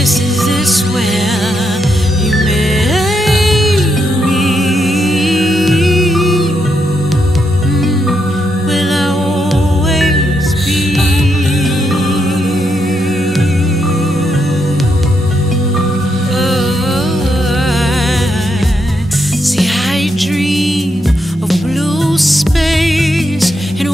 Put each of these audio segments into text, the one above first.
Is this, is this where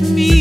me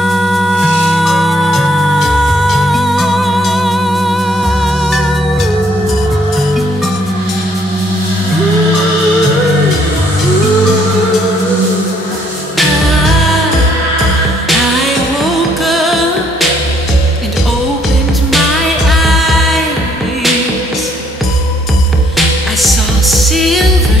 silver